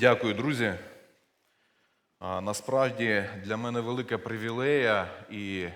Дякую, друзі. Насправді для мене велика привілея і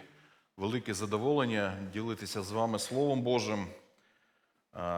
велике задоволення ділитися з вами Словом Божим,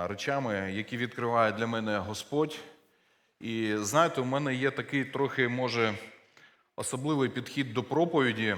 речами, які відкриває для мене Господь. І знаєте, у мене є такий трохи, може, особливий підхід до проповіді,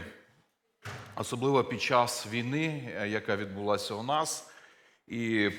особливо під час війни, е, яка відбулася у нас. І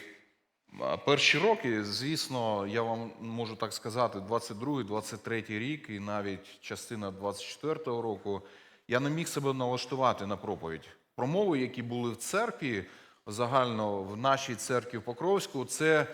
Перші роки, звісно, я вам можу так сказати, 22-23 рік і навіть частина 24-го року, я не міг себе налаштувати на проповідь. Промови, які були в церкві, загально в нашій церкві в Покровську, це,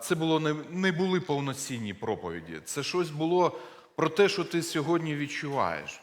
це було не, не були повноцінні проповіді. Це щось було про те, що ти сьогодні відчуваєш.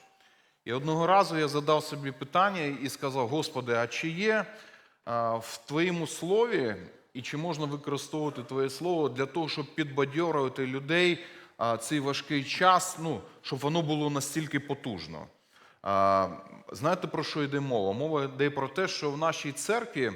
І одного разу я задав собі питання і сказав: Господи, а чи є в Твоєму слові, і чи можна використовувати Твоє слово для того, щоб підбадьорувати людей цей важкий час, ну, щоб воно було настільки потужно? Знаєте, про що йде мова? Мова йде про те, що в нашій церкві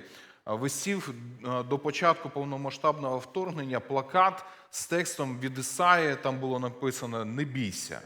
висів до початку повномасштабного вторгнення плакат з текстом від Ісаї, там було написано Не бійся.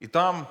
І там,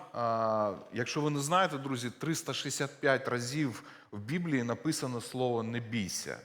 якщо ви не знаєте, друзі, 365 разів в Біблії написано слово не бійся.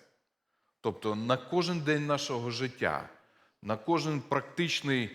Тобто на кожен день нашого життя, на кожен практичний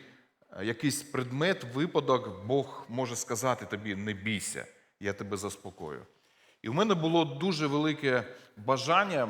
е, якийсь предмет, випадок, Бог може сказати тобі: не бійся, я тебе заспокою. І в мене було дуже велике бажання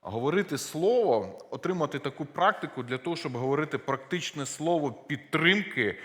говорити слово, отримати таку практику для того, щоб говорити практичне слово підтримки,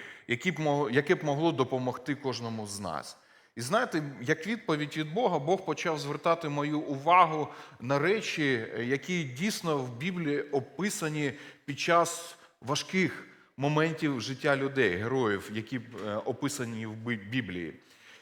яке б могло допомогти кожному з нас. І знаєте, як відповідь від Бога, Бог почав звертати мою увагу на речі, які дійсно в Біблії описані під час важких моментів життя людей, героїв, які е, описані в Біблії.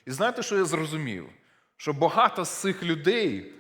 І знаєте, що я зрозумів? Що багато з цих людей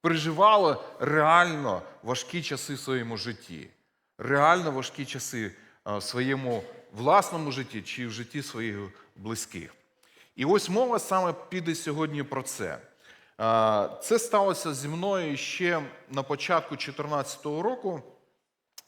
переживало реально важкі часи в своєму житті, реально важкі часи в своєму власному житті чи в житті своїх близьких. І ось мова саме піде сьогодні про це. Це сталося зі мною ще на початку 2014 року.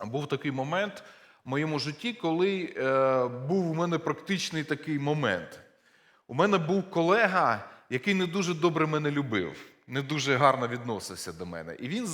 Був такий момент в моєму житті, коли е, був у мене практичний такий момент. У мене був колега, який не дуже добре мене любив, не дуже гарно відносився до мене. І він,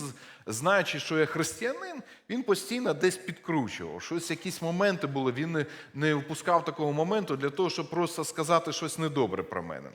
знаючи, що я християнин, він постійно десь підкручував. Щось, якісь моменти були. Він не, не впускав такого моменту для того, щоб просто сказати щось недобре про мене.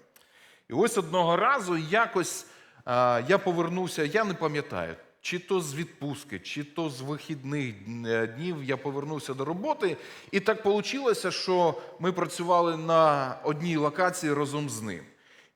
І ось одного разу якось а, я повернувся, я не пам'ятаю, чи то з відпустки, чи то з вихідних е, днів я повернувся до роботи. І так вийшло, що ми працювали на одній локації разом з ним.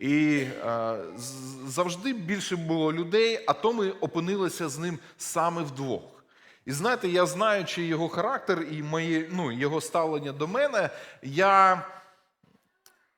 І е, завжди більше було людей, а то ми опинилися з ним саме вдвох. І знаєте, я знаючи його характер і моє, ну, його ставлення до мене, я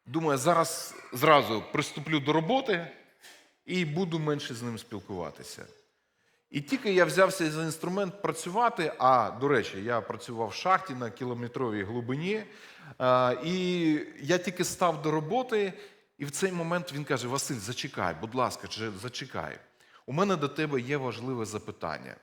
думаю, зараз зразу приступлю до роботи і буду менше з ним спілкуватися. І тільки я взявся за інструмент працювати, а до речі, я працював в шахті на кілометровій глибині, а, і я тільки став до роботи, і в цей момент він каже: Василь, зачекай, будь ласка, зачекай. У мене до тебе є важливе запитання.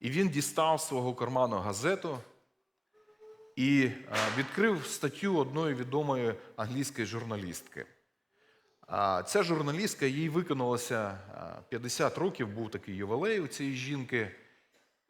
І він дістав свого карману газету і е, відкрив статтю одної відомої англійської журналістки. Ця журналістка, їй виконалося 50 років, був такий ювілей у цієї жінки.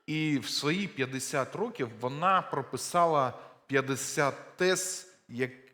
І в свої 50 років вона прописала 50 тез, які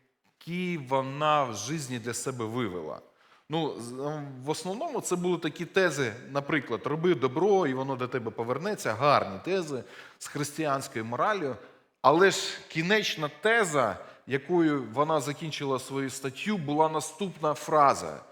вона в житті для себе вивела. Ну, ем, в основному це були такі тези, наприклад, роби добро, і воно до тебе повернеться, гарні тези з християнською мораллю. Але ж кінечна теза, якою вона закінчила свою статтю, була наступна фраза: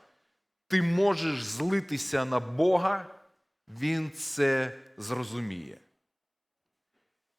Ти можеш злитися на Бога, Він це зрозуміє.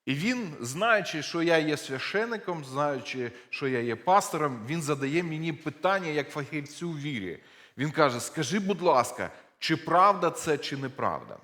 І він, знаючи, що я є священником, знаючи, що я є пастором, він задає мені питання як фахівцю вірі. Він каже: Скажи, будь ласка, чи правда це, чи неправда?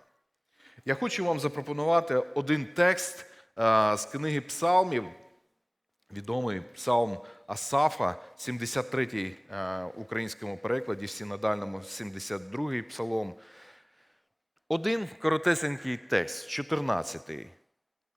Я хочу вам запропонувати один текст е, з книги Псалмів, відомий псалм Асафа, 73-й е, українському перекладі, в синодальному 72-й псалом. Один коротесенький текст, 14-й.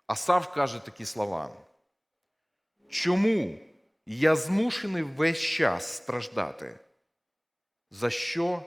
Асав каже такі слова: Чому я змушений весь час страждати? За що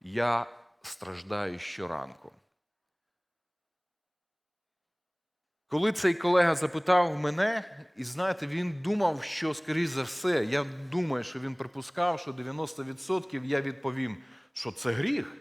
я страждаю щоранку? Коли цей колега запитав мене, і знаєте, він думав, що, скоріш за все, я думаю, що він припускав, що 90% я відповім, що це гріх,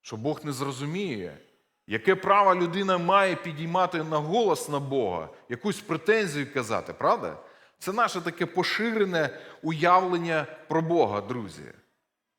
що Бог не зрозуміє, яке право людина має підіймати на голос на Бога, якусь претензію казати, правда? Це наше таке поширене уявлення про Бога, друзі.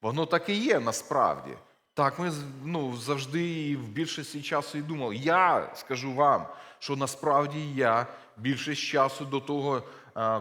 Воно так і є насправді. Так ми ну, завжди і в більшості часу і думали. Я скажу вам, що насправді я більшість часу до того,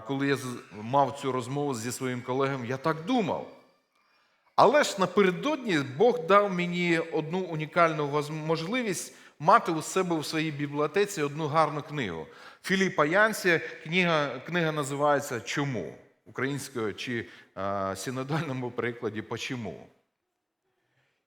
коли я мав цю розмову зі своїм колегом, я так думав. Але ж напередодні Бог дав мені одну унікальну можливість мати у себе у своїй бібліотеці одну гарну книгу. Філіпа Янсі, книга, книга називається Чому? Українською чи е, синодальному перекладі Почому.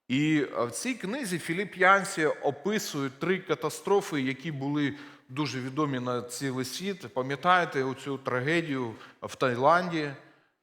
І в цій книзі Філіп Янсі описує три катастрофи, які були дуже відомі на цілий світ. Пам'ятаєте оцю трагедію в Таїланді,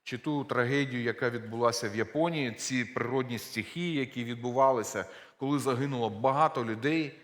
чи ту трагедію, яка відбулася в Японії, ці природні стихії, які відбувалися, коли загинуло багато людей.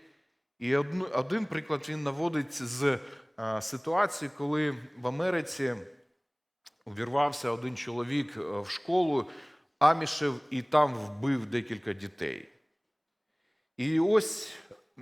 І один приклад він наводить з е, ситуації, коли в Америці увірвався один чоловік е, в школу амішев і там вбив декілька дітей. І ось,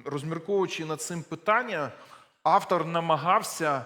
розмірковуючи над цим питанням, автор намагався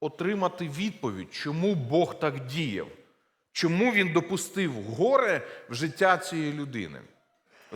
отримати відповідь, чому Бог так діяв, чому він допустив горе в життя цієї людини,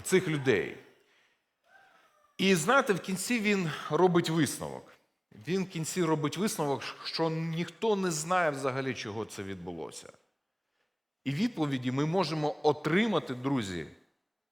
цих людей. І знаєте, в кінці він робить висновок. Він в кінці робить висновок, що ніхто не знає взагалі, чого це відбулося. І відповіді ми можемо отримати, друзі,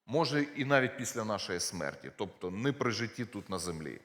може і навіть після нашої смерті, тобто не при житті тут на землі.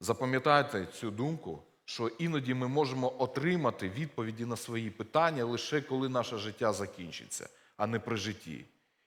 Запам'ятайте цю думку, що іноді ми можемо отримати відповіді на свої питання лише коли наше життя закінчиться, а не при житті.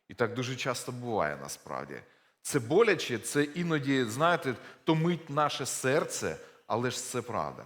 І так дуже часто буває насправді. Це боляче, це іноді, знаєте, томить наше серце, але ж це правда.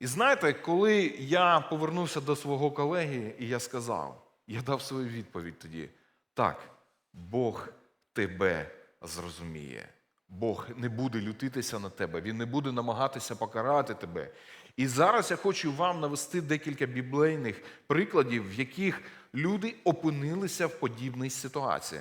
І знаєте, коли я повернувся до свого колеги, і я сказав, я дав свою відповідь тоді: так, Бог тебе зрозуміє. Бог не буде лютитися на тебе, Він не буде намагатися покарати тебе. І зараз я хочу вам навести декілька біблейних прикладів, в яких люди опинилися в подібній ситуації.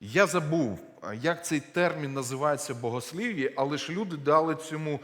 Я забув, як цей термін називається богослів'ї, але ж люди дали цьому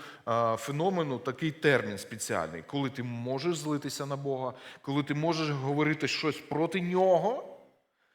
феномену такий термін спеціальний, коли ти можеш злитися на Бога, коли ти можеш говорити щось проти нього,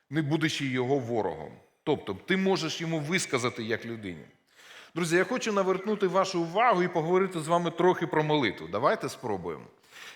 не будучи його ворогом. Тобто ти можеш йому висказати як людині. Друзі, я хочу навернути вашу увагу і поговорити з вами трохи про молитву. Давайте спробуємо.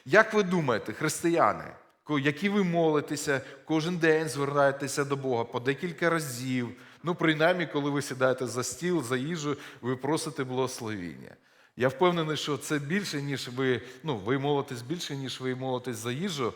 Як ви думаєте, християни, які ви молитеся, кожен день звертаєтеся до Бога по декілька разів, ну, принаймні, коли ви сідаєте за стіл, за їжу, ви просите благословіння. Я впевнений, що це більше, ніж ви, ну, ви молитесь більше, ніж ви молитесь за їжу.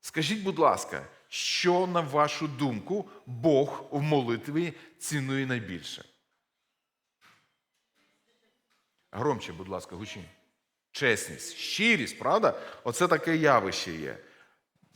Скажіть, будь ласка, що, на вашу думку, Бог в молитві цінує найбільше? Громче, будь ласка, гучні. Чесність, щирість, правда? Оце таке явище є.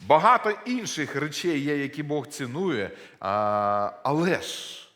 Багато інших речей є, які Бог цінує, а, але ж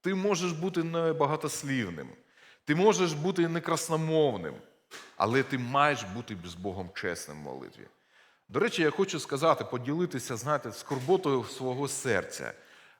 ти можеш бути не багатослівним, ти можеш бути не красномовним, але ти маєш бути з Богом чесним в молитві. До речі, я хочу сказати, поділитися, знаєте, скорботою свого серця.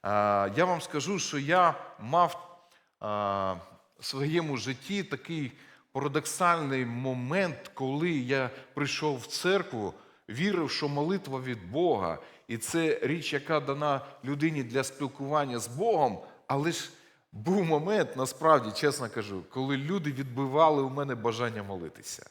А, Я вам скажу, що я мав а, своєму житті такий парадоксальний момент, коли я прийшов в церкву, вірив, що молитва від Бога, і це річ, яка дана людині для спілкування з Богом, але ж був момент, насправді, чесно кажу, коли люди відбивали у мене бажання молитися.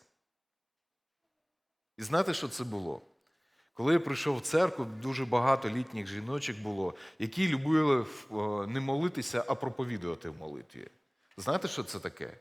І знаєте, що це було? Коли я прийшов в церкву, дуже багато літніх жіночок було, які любили е, не молитися, а проповідувати в молитві. Знаєте, що це таке?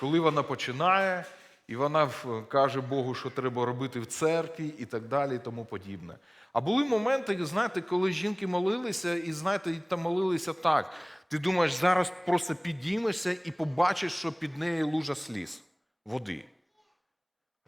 Коли вона починає, і вона каже Богу, що треба робити в церкві, і так далі, і тому подібне. А були моменти, знаєте, коли жінки молилися, і знаєте, і там молилися так. Ти думаєш, зараз просто підіймешся і побачиш, що під нею лужа сліз, води.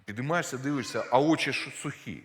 підіймаєшся, дивишся, а очі сухі.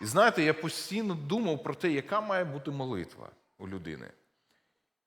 І знаєте, я постійно думав про те, яка має бути молитва у людини.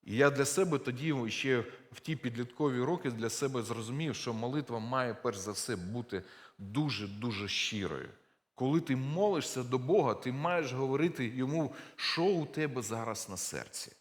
І я для себе тоді, ще в ті підліткові роки, для себе зрозумів, що молитва має перш за все бути дуже-дуже щирою. Коли ти молишся до Бога, ти маєш говорити йому, що у тебе зараз на серці.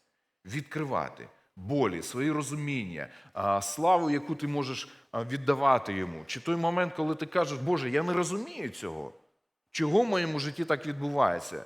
Відкривати болі, свої розуміння, славу, яку ти можеш віддавати йому. Чи той момент, коли ти кажеш, Боже, я не розумію цього. Чого в моєму житті так відбувається?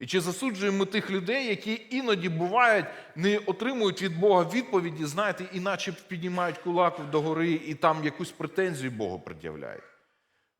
І чи засуджуємо тих людей, які іноді бувають, не отримують від Бога відповіді, знаєте, іначе піднімають кулак догори і там якусь претензію Богу пред'являють.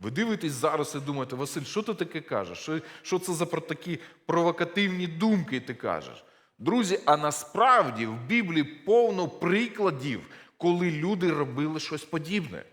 Ви дивитесь зараз і думаєте, Василь, що ти таке кажеш? Що, що це за такі провокативні думки ти кажеш? Друзі, а насправді в Біблії повно прикладів, коли люди робили щось подібне.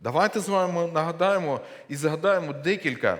Давайте з вами нагадаємо і згадаємо декілька,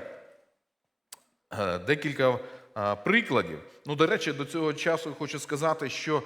е, декілька прикладів. Ну, до речі, до цього часу хочу сказати, що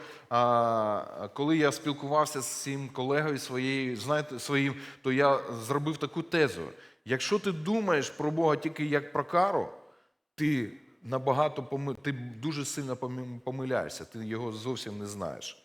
коли я спілкувався з цим колегою своєю, знаєте, своїм, то я зробив таку тезу. Якщо ти думаєш про Бога тільки як про кару, ти набагато поми... ти дуже сильно помиляєшся, ти його зовсім не знаєш.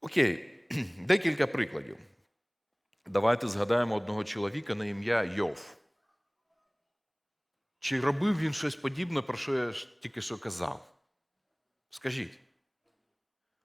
Окей, декілька прикладів. Давайте згадаємо одного чоловіка на ім'я Йов. Чи робив він щось подібне, про що я тільки що казав? Скажіть.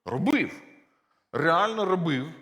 Робив. Реально робив.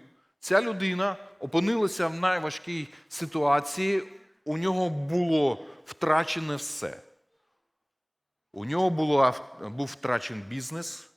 Ця людина опинилася в найважкій ситуації. У нього було втрачене все. У нього було, був втрачений бізнес,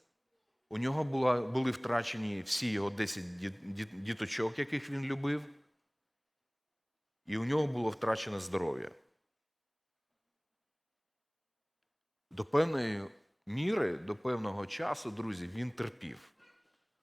у нього була, були втрачені всі його 10 ді- ді- діточок, яких він любив, і у нього було втрачене здоров'я. До певної міри, до певного часу, друзі, він терпів.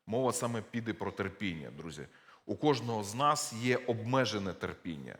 Мова саме піде про терпіння, друзі. У кожного з нас є обмежене терпіння.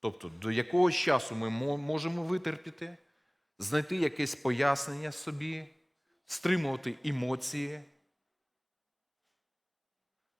Тобто, до якогось часу ми можемо витерпіти, знайти якесь пояснення собі, стримувати емоції.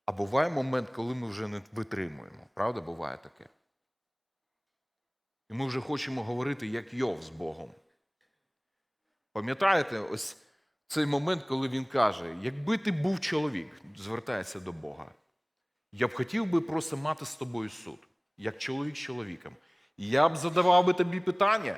А буває момент, коли ми вже не витримуємо. Правда, буває таке? І ми вже хочемо говорити, як Йов з Богом. Пам'ятаєте, ось цей момент, коли він каже: якби ти був чоловік, звертається до Бога, я б хотів би просто мати з тобою суд, як чоловік з чоловіком. Я б задавав би тобі питання,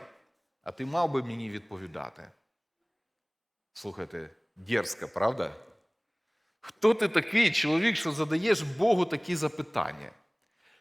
а ти мав би мені відповідати. Слухайте, дерзко, правда? Хто ти такий чоловік, що задаєш Богу такі запитання?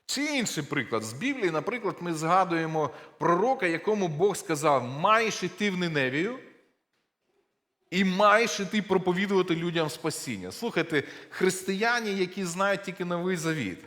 Чи інший приклад з Біблії, наприклад, ми згадуємо пророка, якому Бог сказав: маєш іти в Ниневію і маєш іти проповідувати людям спасіння. Слухайте, християні, які знають тільки новий завіт.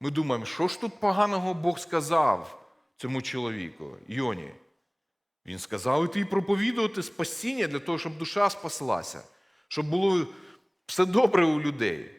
Ми думаємо, що ж тут поганого Бог сказав цьому чоловіку, Йоні? Він сказав іти проповідувати спасіння для того, щоб душа спаслася, щоб було все добре у людей.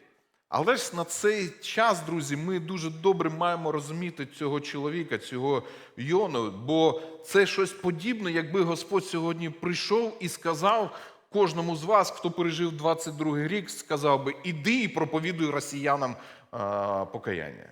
Але ж на цей час, друзі, ми дуже добре маємо розуміти цього чоловіка, цього Йону, бо це щось подібне, якби Господь сьогодні прийшов і сказав кожному з вас, хто пережив 22 рік, сказав би: іди і проповідуй росіянам а, покаяння.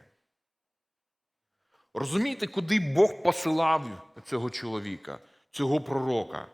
Розумієте, куди Бог посилав цього чоловіка, цього пророка?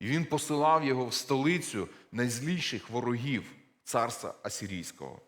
І він посилав його в столицю найзліших ворогів царства Асирійського.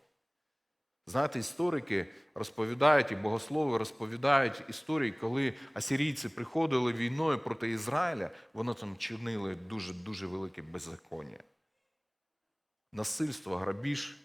Знаєте, історики розповідають і богослови розповідають історії, коли асирійці приходили війною проти Ізраїля, вони там чинили дуже-дуже велике беззаконня. Насильство, грабіж.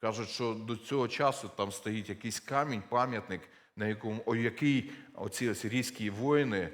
Кажуть, що до цього часу там стоїть якийсь камінь, пам'ятник, на якому, о який оці асирійські воїни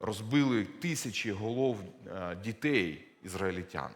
розбили тисячі голов е, дітей ізраїльтян.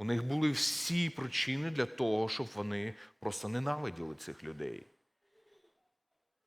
У них були всі причини для того, щоб вони просто ненавиділи цих людей.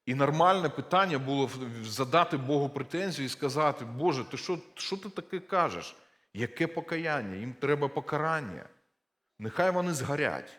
І нормальне питання було задати Богу претензію і сказати: Боже, ти що, що ти таке кажеш? Яке покаяння? Їм треба покарання. Нехай вони згорять.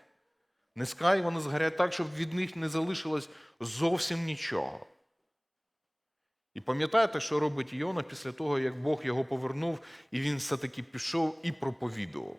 Нехай вони згорять так, щоб від них не залишилось зовсім нічого. І пам'ятаєте, що робить Йона після того, як Бог його повернув, і він все-таки пішов і проповідував.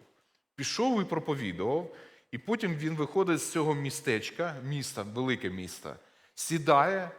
Пішов і проповідував, І потім він виходить з цього містечка, міста, велике місто, сідає,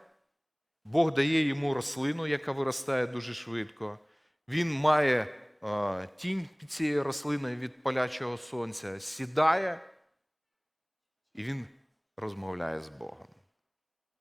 Бог дає йому рослину, яка виростає дуже швидко. Він має е, тінь під цією рослиною від палячого сонця, сідає, і він розмовляє з Богом.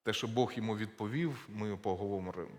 Те, що Бог йому відповів, ми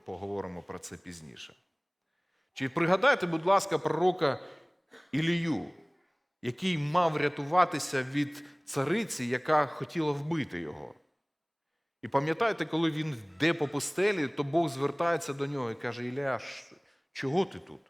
поговоримо, про це пізніше. Чи пригадайте, будь ласка, пророка Ілію, який мав рятуватися від цариці, яка хотіла вбити його. І пам'ятаєте, коли він йде по пустелі, то Бог звертається до нього і каже: Ілля, чого ти тут?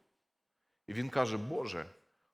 І він каже: Боже,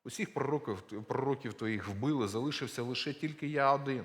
усіх пророків, пророків твоїх вбили, залишився лише тільки я один.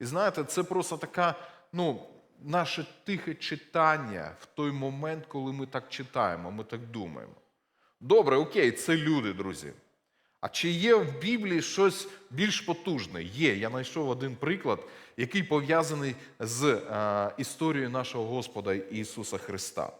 І знаєте, це просто така, ну, наше тихе читання в той момент, коли ми так читаємо, ми так думаємо. Добре, окей, це люди, друзі. А чи є в Біблії щось більш потужне? Є. Я знайшов один приклад, який пов'язаний з е, історією нашого Господа Ісуса Христа.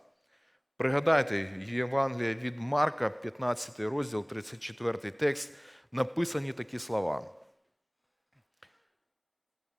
Пригадайте, Євангелія від Марка, 15 розділ, 34 текст, написані такі слова.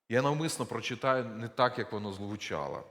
Я навмисно прочитаю не так, як воно звучало.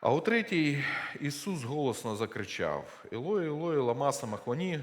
А у третій Ісус голосно закричав: Елой, Елой, лама самахвані,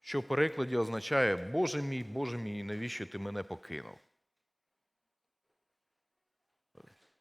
що в перекладі означає Боже мій, Боже мій, навіщо ти мене покинув?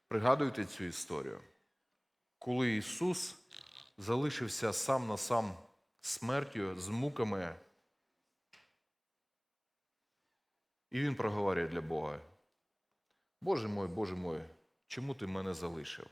Пригадуєте цю історію? Коли Ісус залишився сам на сам смертю, з муками, і Він проговорює для Бога: Боже мой, Боже мой, чому ти мене залишив?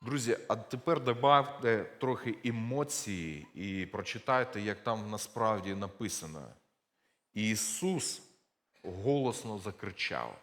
Друзі, а тепер добавте трохи емоції і прочитайте, як там насправді написано. Ісус голосно закричав.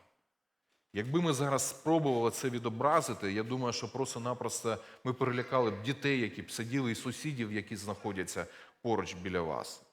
Якби ми зараз спробували це відобразити, я думаю, що просто-напросто ми перелякали б дітей, які б сиділи, і сусідів, які знаходяться поруч біля вас.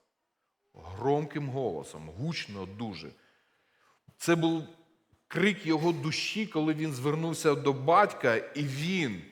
Громким голосом, гучно дуже. Це був крик його душі, коли він звернувся до батька, і він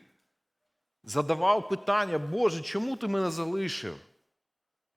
задавав питання: Боже, чому ти мене залишив?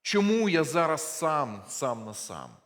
Чому я зараз сам, сам на сам?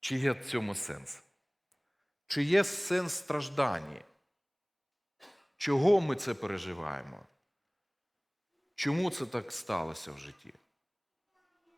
Чи є в цьому сенс? Чи є сенс страждання? Чого ми це переживаємо? Чому це так сталося в житті?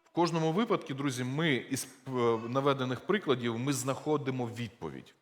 В кожному випадку, друзі, ми із е, наведених прикладів ми знаходимо відповідь.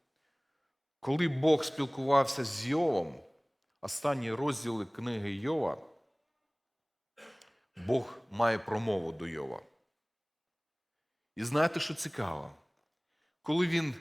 Коли Бог спілкувався з Йовом, останні розділи книги Йова, Бог має промову до Йова. І знаєте, що цікаво? Коли він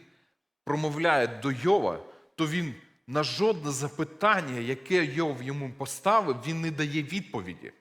промовляє до Йова, то він на жодне запитання, яке Йов йому поставив, він не дає відповіді.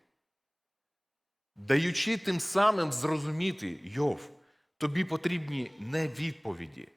Даючи тим самим зрозуміти, Йов, тобі потрібні не відповіді,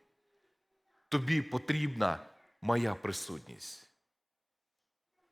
тобі потрібна моя присутність.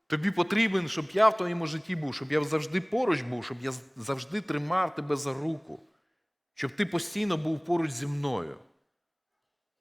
Тобі потрібен, щоб я в твоєму житті був, щоб я завжди поруч був, щоб я завжди тримав тебе за руку, щоб ти постійно був поруч зі мною.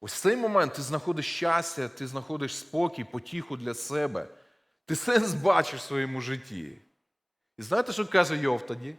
Ось в цей момент ти знаходиш щастя, ти знаходиш спокій, потіху для себе. Ти сенс бачиш в своєму житті. І знаєте, що каже Йов тоді?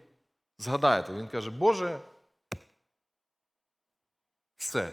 Згадайте, він каже, Боже, все,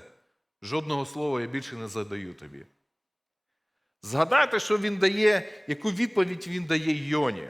жодного слова я більше не задаю тобі. Згадайте, що він дає, яку відповідь він дає Йоні.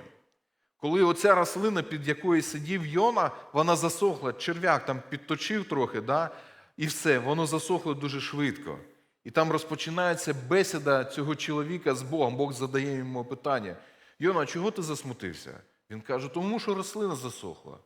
Коли оця рослина, під якою сидів Йона, вона засохла, черв'як там підточив трохи, да? і все, воно засохло дуже швидко. І там розпочинається бесіда цього чоловіка з Богом. Бог задає йому питання: Йона, чого ти засмутився? Він каже, тому що рослина засохла.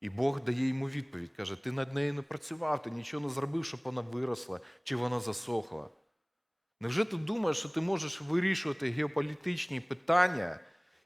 І Бог дає йому відповідь, каже: ти над нею не працював, ти нічого не зробив, щоб вона виросла, чи вона засохла. Невже ти думаєш, що ти можеш вирішувати геополітичні питання,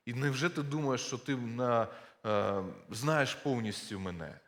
і невже ти думаєш, що ти на, е, знаєш повністю мене?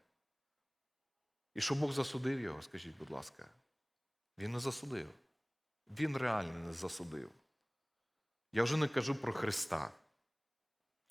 І що Бог засудив його, скажіть, будь ласка. Він не засудив. Він реально не засудив. Я вже не кажу про Христа.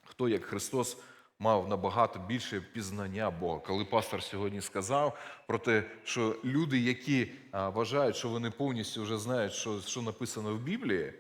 Хто як Христос мав набагато більше пізнання Бога. Коли пастор сьогодні сказав про те, що люди, які вважають, що вони повністю вже знають, що, що написано в Біблії,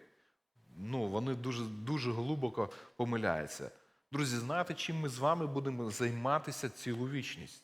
ну, вони дуже, дуже глибоко помиляються. Друзі, знаєте, чим ми з вами будемо займатися цілу вічність?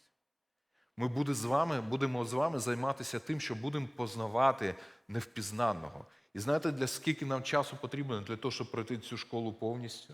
Ми буде з вами, будемо з вами займатися тим, що будемо познавати невпізнаного. І знаєте, для скільки нам часу потрібно для того, щоб пройти цю школу повністю?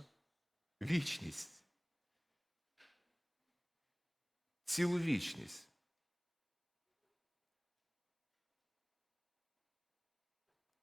Вічність. Цілу вічність.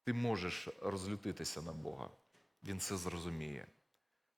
Ти можеш розлютитися на Бога. Він це зрозуміє.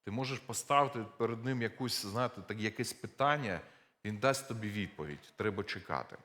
Ти можеш поставити перед ним якусь, знаєте, так, якесь питання, він дасть тобі відповідь. Треба чекати.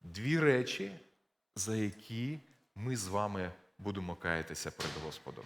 Дві речі, за які ми з вами будемо каятися перед Господом.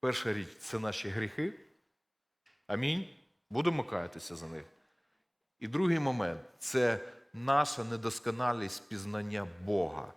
Перша річ це наші гріхи. Амінь. Будемо каятися за них. І другий момент це наша недосконалість пізнання Бога.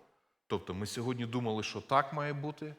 Тобто ми сьогодні думали, що так має бути,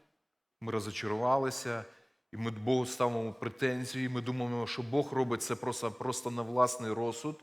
ми розочарувалися, і ми Богу ставимо претензії, ми думаємо, що Бог робить це просто, просто на власний розсуд,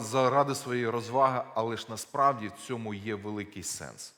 заради своєї розваги, але ж насправді в цьому є великий сенс.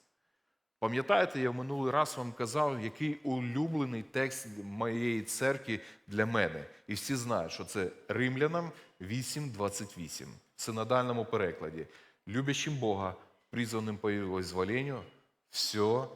Пам'ятаєте, я в минулий раз вам казав, який улюблений текст моєї церкви для мене. І всі знають, що це Римлянам 8.28. В синодальному перекладі. Любящим Бога, призванным по Его зволению, все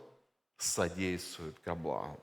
содействует ко благу.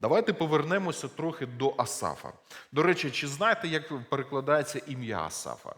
Давайте повернемося трохи до Асафа. До речі, чи знаєте, як перекладається ім'я Асафа?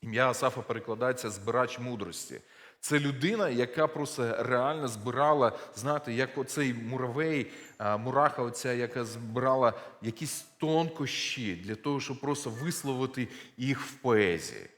Ім'я Асафа перекладається збирач мудрості. Це людина, яка просто реально збирала, знаєте, як оцей муравей, мураха, оця, яка збирала якісь тонкощі для того, щоб просто висловити їх в поезії.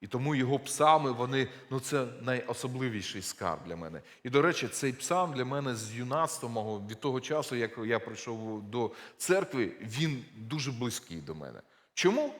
І тому його псалми, вони, ну це найособливіший скарб для мене. І до речі, цей псалм для мене з юнацтва мого, від того часу, як я прийшов до церкви, він дуже близький до мене. Чому?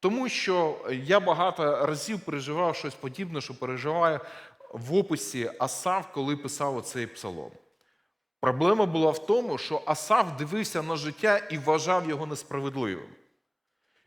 Тому що я багато разів переживав щось подібне, що переживаю в описі Асав, коли писав оцей псалом. Проблема була в тому, що Асав дивився на життя і вважав його несправедливим.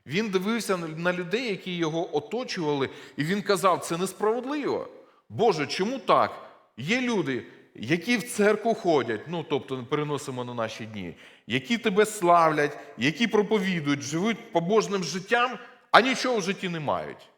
Він дивився на людей, які його оточували, і він казав: це несправедливо. Боже, чому так? Є люди, які в церкву ходять, ну тобто переносимо на наші дні, які тебе славлять, які проповідують, живуть побожним життям, а нічого в житті не мають.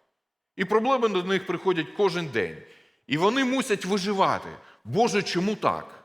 І проблеми до них приходять кожен день. І вони мусять виживати. Боже, чому так?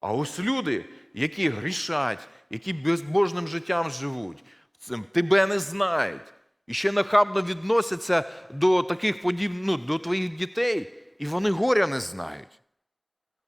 А ось люди, які грішать, які безбожним життям живуть, тебе не знають. І ще нахабно відносяться до таких подіб, ну, до твоїх дітей, і вони горя не знають.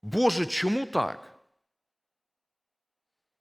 Боже, чому так?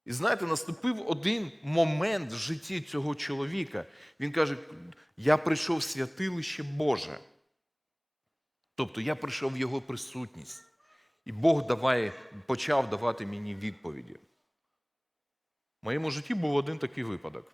І знаєте, наступив один момент в житті цього чоловіка. Він каже: Я прийшов в святилище Боже. Тобто я прийшов в його присутність. І Бог даває, почав давати мені відповіді. В моєму житті був один такий випадок.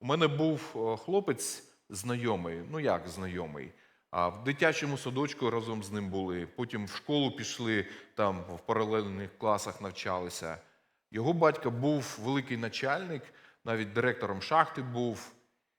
У мене був е, хлопець знайомий, ну як знайомий, а в дитячому садочку разом з ним були. Потім в школу пішли, там в паралельних класах навчалися. Його батько був великий начальник, навіть директором шахти був.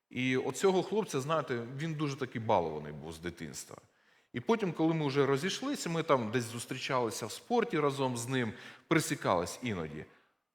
І оцього хлопця, знаєте, він дуже такий балований був з дитинства. І потім, коли ми вже розійшлися, ми там десь зустрічалися в спорті разом з ним, присікались іноді.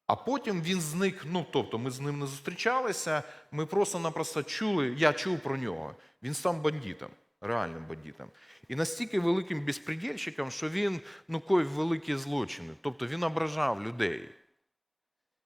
А потім він зник. Ну, тобто, ми з ним не зустрічалися, ми просто-напросто чули, я чув про нього. Він став бандитом, реальним бандитом. І настільки великим безпредельщиком, що він ну, коїв великі злочини. Тобто він ображав людей.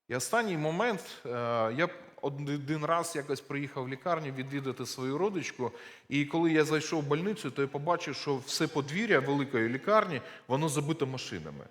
І останній момент е, я один раз якось приїхав в лікарню відвідати свою родичку, і коли я зайшов в больницю, то я побачив, що все подвір'я великої лікарні воно забито машинами.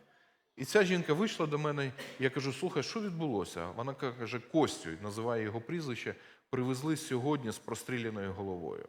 І ця жінка вийшла до мене, я кажу: слухай, що відбулося? Вона каже, Костю, називає його прізвище, привезли сьогодні з простріляною головою.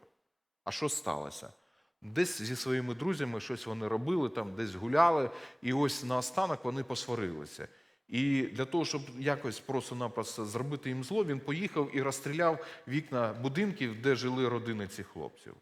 А що сталося? Десь зі своїми друзями щось вони робили, там десь гуляли, і ось наостанок вони посварилися. І для того, щоб якось просто-напросто зробити їм зло, він поїхав і розстріляв вікна будинків, де жили родини цих хлопців.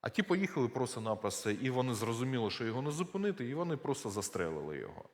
А ті поїхали просто-напросто, і вони зрозуміли, що його не зупинити, і вони просто застрелили його.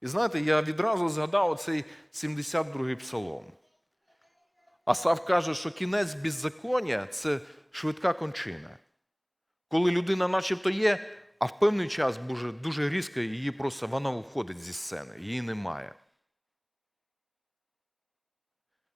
І знаєте, я відразу згадав оцей 72-й псалом. Асав каже, що кінець беззаконня це швидка кончина. Коли людина начебто є, а в певний час дуже, дуже різко її просто вона уходить зі сцени, її немає.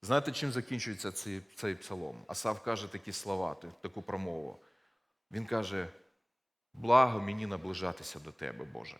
Знаєте, чим закінчується цей, цей псалом? Асав каже такі слова, таку промову. Він каже: благо мені наближатися до тебе, Боже.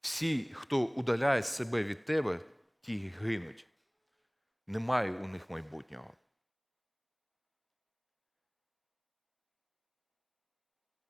Всі, хто удаляє себе від тебе, ті гинуть. Немає у них майбутнього.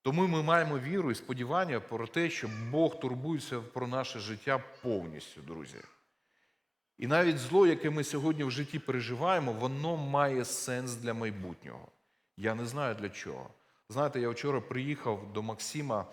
Тому ми маємо віру і сподівання про те, що Бог турбується про наше життя повністю, друзі. І навіть зло, яке ми сьогодні в житті переживаємо, воно має сенс для майбутнього. Я не знаю для чого. Знаєте, я вчора приїхав до Максима,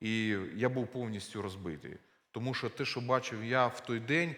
і я був повністю розбитий. Тому що те, що бачив я в той день,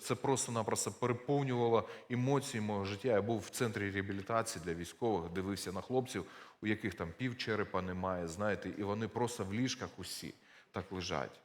це просто-напросто переповнювало емоції мого життя. Я був в центрі реабілітації для військових, дивився на хлопців, у яких там пів черепа немає, знаєте, і вони просто в ліжках усі так лежать.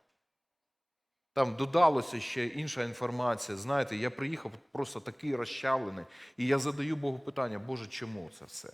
Там додалося ще інша інформація. Знаєте, я приїхав просто такий розчавлений, і я задаю Богу питання, Боже, чому це все?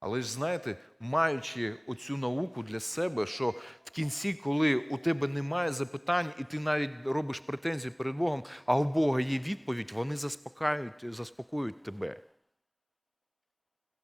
Але ж знаєте, маючи оцю науку для себе, що в кінці, коли у тебе немає запитань, і ти навіть робиш претензії перед Богом, а у Бога є відповідь, вони заспокоюють, заспокоюють тебе.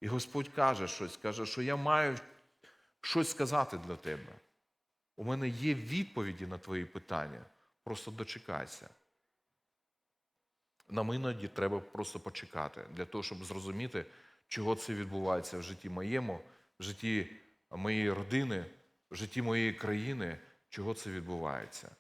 І Господь каже щось, каже, що я маю щось сказати для тебе. У мене є відповіді на твої питання. Просто дочекайся. Нам іноді треба просто почекати для того, щоб зрозуміти, чого це відбувається в житті моєму, в житті моєї родини, в житті моєї країни, чого це відбувається.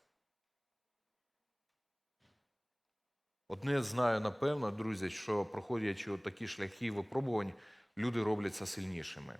Одне знаю напевно, друзі, що проходячи такі шляхи випробувань, люди робляться сильнішими.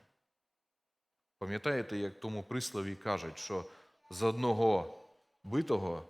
Пам'ятаєте, як тому прислові кажуть, що з одного битого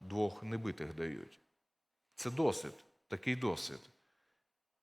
двох небитих дають. Це досвід, такий досвід.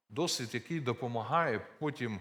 Досвід, який допомагає потім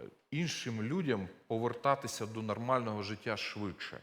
е, іншим людям повертатися до нормального життя швидше.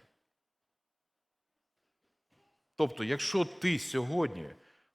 Тобто, якщо ти сьогодні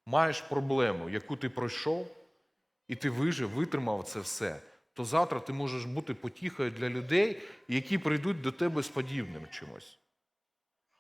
маєш проблему, яку ти пройшов, і ти вижив, витримав це все, то завтра ти можеш бути потіхою для людей, які прийдуть до тебе з подібним чимось.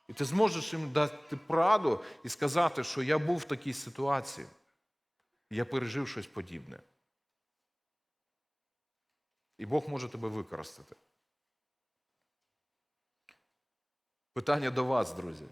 І ти зможеш їм дати пораду і сказати, що я був в такій ситуації, я пережив щось подібне. І Бог може тебе використати. Питання до вас, друзі.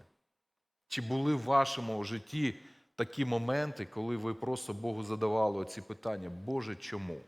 Чи були в вашому житті такі моменти, коли ви просто Богу задавали ці питання? Боже, чому?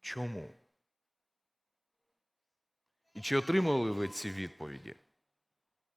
Чому? І чи отримали ви ці відповіді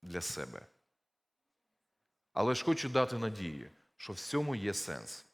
для себе? Але ж хочу дати надію, що в цьому є сенс.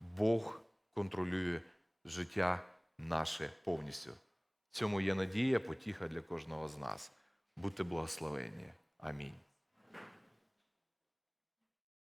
Бог контролює життя наше повністю. Цьому є надія, потіха для кожного з нас. Будьте благословенні. Амінь.